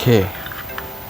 เค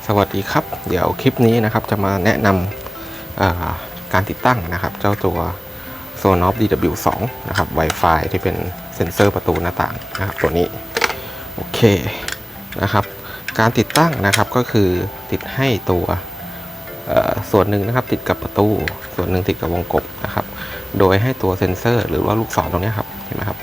สวัสดีครับ เดี๋ยวคลิปนี้นะครับจะมาแนะนำาการติดตั้งนะครับ เจ้าตัว Sonos DW2 นะครับ Wi-Fi ที่เป็นเซ็นเซอร์ประตูหน้าต่างนะครับตัวนี้ โอเคนะครับ การติดตั้งนะครับก็คือติดให้ตัวส่วนหนึ่งนะครับติดกับประตู ส่วนหนึ่งติดกับวงกบนะครับ โดยให้ตัวเซ็นเซอร์ หรือว่าลูกศรตรงนี้ครับเห็นไหมครับ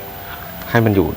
ให้มันอยู่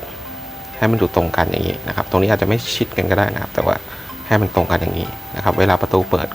ให้มันอยู่ตรงกันอย่างนี้นะครับ ตรงนี้อาจจะไม่ชิดกันก็ได้นะครับ แต่ว่าให้มันตรงกันอย่างนี้นะครับ เวลาประตูเปิด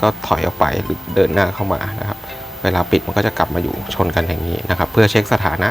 ก็ถอยออกไปหรือเดินหน้าเข้ามานะครับ เวลาปิดมันก็จะกลับมาอยู่ชนกันอย่างนี้นะครับ เพื่อเช็คสถานะ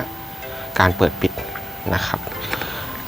การเปิดปิดนะครับ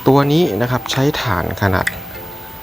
ตัวนี้นะครับใช้ฐานขนาด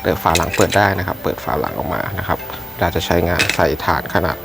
เปิดฝาหลังเปิดได้นะครับ เปิดฝาหลังออกมานะครับเวลาจะใช้งานใส่ฐานขนาด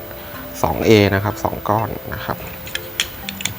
2A นะครับ 2 ก้อนนะครับ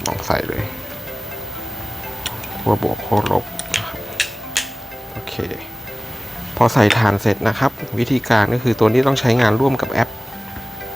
ลองใส่เลยขั้วบวกขั้วลบ โอเค พอใส่ฐานเสร็จนะครับ วิธีการก็คือตัวนี้ต้องใช้งานร่วมกับแอป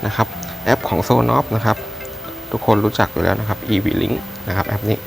นะครับ แอปของ Sonos นะครับ ทุกคนรู้จักอยู่แล้วนะครับ EV Link นะครับแอปนี้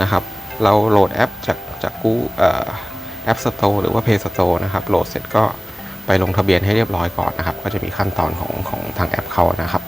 นะครับ เราโหลดแอปจากจากกูแอป Store หรือว่า Play Store นะครับ โหลดเสร็จก็ไปลงทะเบียนให้เรียบร้อยก่อนนะครับ ก็จะมีขั้นตอนของของทางแอปเขานะครับ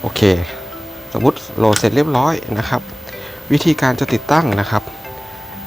โอเค สมมุติโหลดเสร็จเรียบร้อยนะครับ วิธีการจะติดตั้งนะครับ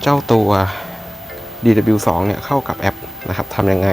เจ้าตัว DW2 เนี่ยเข้ากับแอปนะครับทำยังไง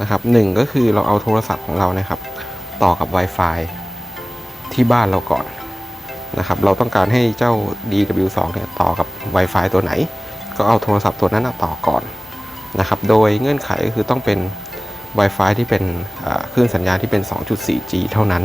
นะครับหนึ่งก็คือเราเอาโทรศัพท์ของเรานะครับ ต่อกับ Wi-Fi ที่บ้านเราก่อนนะครับ เราต้องการให้เจ้า DW2 เนี่ยต่อกับ Wi-Fi ตัวไหน ก็เอาโทรศัพท์ตัวนั้นต่อก่อนนะครับ โดยเงื่อนไขก็คือต้องเป็น Wi-Fi ที่เป็นคลื่นสัญญาณที่เป็น 2.4G เท่านั้น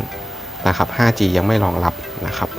นะครับ 5G ยังไม่รองรับนะครับ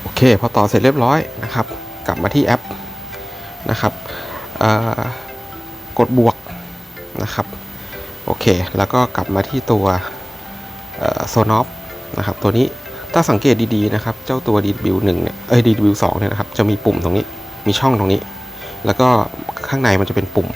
โอเค พอต่อเสร็จเรียบร้อยนะครับ กลับมาที่แอป นะครับกดบวกนะครับโอเค แล้วก็กลับมาที่ตัวโซนอฟนะครับตัวนี้ถ้าสังเกตดีๆนะครับ เจ้าตัว DW1 เนี่ยเอ้ย DW2 เนี่ยนะครับจะมีปุ่มตรงนี้มีช่องตรงนี้ แล้วก็ข้างในมันจะเป็นปุ่ม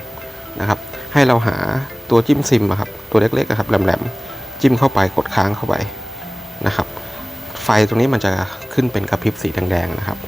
นะครับให้เราหาตัวจิ้มซิมอะครับตัวเล็กๆอะครับแหลมๆจิ้มเข้าไปกดค้างเข้าไปนะครับ ไฟตรงนี้มันจะขึ้นเป็นกระพริบสีแดงๆนะครับ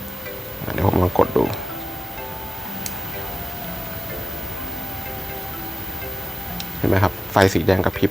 เดี๋ยวผมลองกดดู เห็นไหมครับ ไฟสีแดงกระพริบ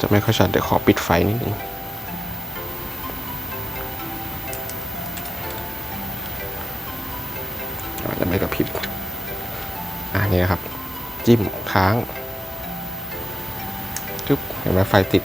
จะไม่ค่อยชัดเดี๋ยวขอปิดไฟนิดนึงอ่าจะไม่กระพริบอ่านี่นะครับ จิ้มค้างจุ๊บเห็นไหมไฟติด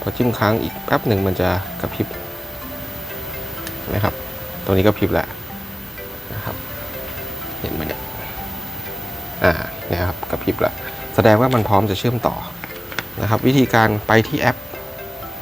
พอจิ้มค้างอีกแป๊บหนึ่งมันจะกระพริบนะครับ ตัวนี้ก็พริบแล้วนะครับ เห็นไหมเนี่ยอ่าเนี่ยครับกระพริบแล้ว ดงว่ามันพร้อมจะเชื่อมต่อนะครับ วิธีการไปที่แอป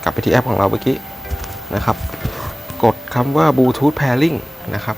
กลับไปที่แอปของเราเมื่อกี้นะครับ กดคำว่า Bluetooth Pairing นะครับ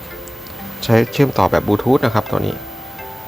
ใช้เชื่อมต่อแบบบลูทูธนะครับตัวนี้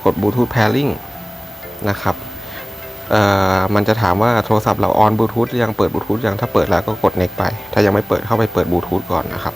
กด Bluetooth Pairing นะครับมันจะถามว่าโทรศัพท์เราออนบลูทูธยังเปิดบลูทูธยังถ้าเปิดแล้วก็กด next ไป ถ้ายังไม่เปิดเข้าไปเปิดบลูทูธก่อนนะครับ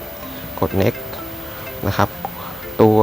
กด next นะครับ ตัว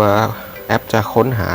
แอปจะค้นหา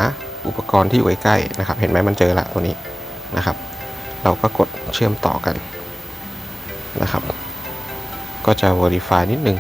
อุปกรณ์ที่อยู่ใกล้ๆนะครับ เห็นไหมมันเจอละตัวนี้ นะครับ เราก็กดเชื่อมต่อกันนะครับ ก็จะ verify นิดนึง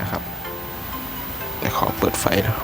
นะครับแต่ขอเปิดไฟนะ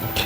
โอเค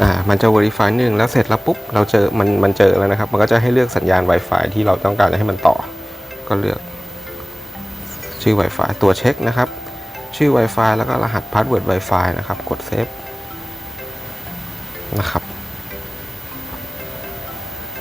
อ่ามันจะ verify นิดนึงแล้วเสร็จแล้วปุ๊บเราเจอมันมันเจอแล้วนะครับ มันก็จะให้เลือกสัญญาณ Wi-Fi ที่เราต้องการจะให้มันต่อก็เลือกชื่อ Wi-Fi ตัวเช็คนะครับ ชื่อ Wi-Fi แล้วก็รหัสพาสเวิร์ด Wi-Fi นะครับ กดเซฟนะครับ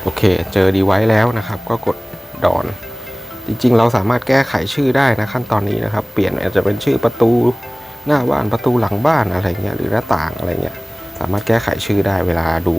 โอเค เจอดีไว้แล้วนะครับ ก็กดดอน จริงๆ เราสามารถแก้ไขชื่อได้นะขั้นตอนนี้นะครับ เปลี่ยนอาจจะเป็นชื่อประตูหน้าบ้านประตูหลังบ้านอะไรเงี้ยหรือหน้าต่างอะไรเงี้ยสามารถแก้ไขชื่อได้เวลาดู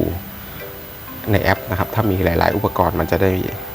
ในแอปนะครับ ถ้ามีหลาย ๆ อุปกรณ์มันจะได้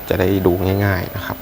จะได้ดูง่าย ๆนะครับ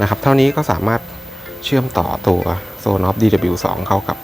นะครับ เท่านี้ก็สามารถเชื่อมต่อตัว Sonos DW2 เข้ากับ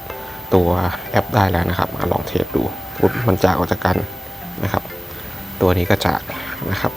ตัวแอปได้แล้วนะครับมาลองเทสดูปุ๊บมันจากออกจากกันนะครับ ตัวนี้ก็จากนะครับ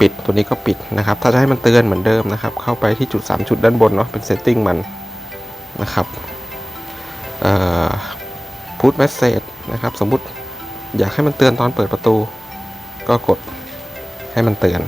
ปิดตัวนี้ก็ปิดนะครับ ถ้าจะให้มันเตือนเหมือนเดิมนะครับ เข้าไปที่จุด 3 จุดด้านบนเนาะเป็นเซตติ้งมันนะครับเอ่อพุทเมสเซจนะครับ สมมุติอยากให้มันเตือนตอนเปิดประตู ก็กดให้มันเตือน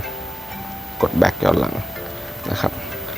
กดแบ็กย้อนหลังนะครับ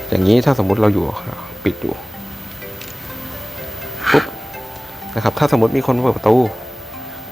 อย่างนี้ถ้าสมมุติเราอยู่ปิดอยู่ นะครับ ถ้าสมมติมีคนเปิดประตู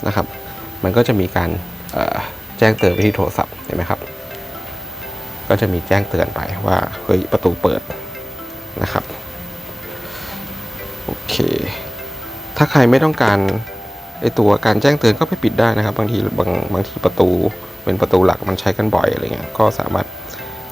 นะครับ มันก็จะมีการแจ้งเตือนไปที่โทรศัพท์เห็นไหมครับ ก็จะมีแจ้งเตือนไปว่าเฮ้ยประตูเปิดนะครับโอเค ถ้าใครไม่ต้องการไอตัวการแจ้งเตือนก็ไปปิดได้นะครับ บางทีบางบางทีประตูเป็นประตูหลักมันใช้กันบ่อยอะไรเงี้ยก็สามารถ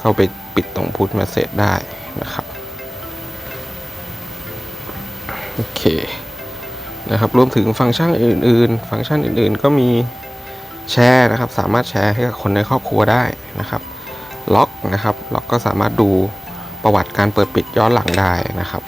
เข้าไปปิดตรงพุท m ม s เ g e ได้นะครับโอเค นะครับรวมถึงฟังก์ชันอื่น ๆ ฟังก์ชันอื่น ๆ ก็มีแชร์นะครับ สามารถแชร์ให้กับคนในครอบครัวได้นะครับ ล็อกนะครับ ล็อกก็สามารถดูประวัติการเปิดปิดย้อนหลังได้นะครับ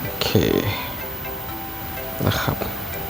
โอเค นะครับ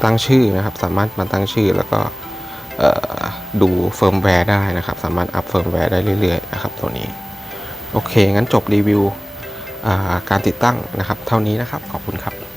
ตั้งชื่อนะครับ สามารถมาตั้งชื่อแล้วก็ดูเฟิร์มแวร์ได้นะครับ สามารถอัพเฟิร์มแวร์ได้เรื่อยๆนะครับตัวนี้ โอเค งั้นจบรีวิวการติดตั้งนะครับ เท่านี้นะครับ ขอบคุณครับ